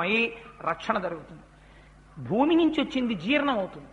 అయి రక్షణ జరుగుతుంది. భూమి నుంచి వచ్చింది జీర్ణం అవుతుంది.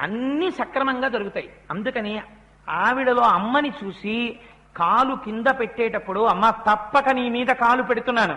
అన్ని సక్రమంగా జరుగుతాయి. అందుకని ఆవిడలో అమ్మని చూసి కాలు కింద పెట్టేటప్పుడు అమ్మ తప్పక నీ మీద కాలు పెడుతున్నాను.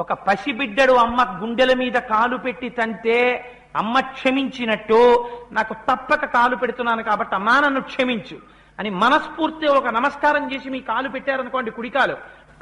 ఒక పసిబిడ్డడు అమ్మ గుండెల మీద కాలు పెట్టి తంతే అమ్మ క్షమించినట్టు. నాకు తప్పక కాలు పెడుతున్నాను కాబట్టి అమ్మా నన్ను క్షమించు. అని మనస్ఫూర్తి ఒక నమస్కారం చేసి మీ కాలు పెట్టారనుకోండి కుడికాలు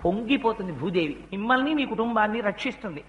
పొంగిపోతుంది భూదేవి. మిమ్మల్ని మీ కుటుంబాన్ని రక్షిస్తుంది.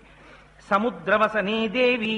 సముద్రవసనే దేవి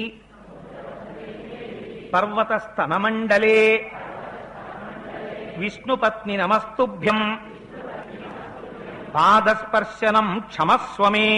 పర్వతస్తనమండలే విష్ణుపత్ని నమస్తుభ్యం పాదస్పర్శనం క్షమస్వమే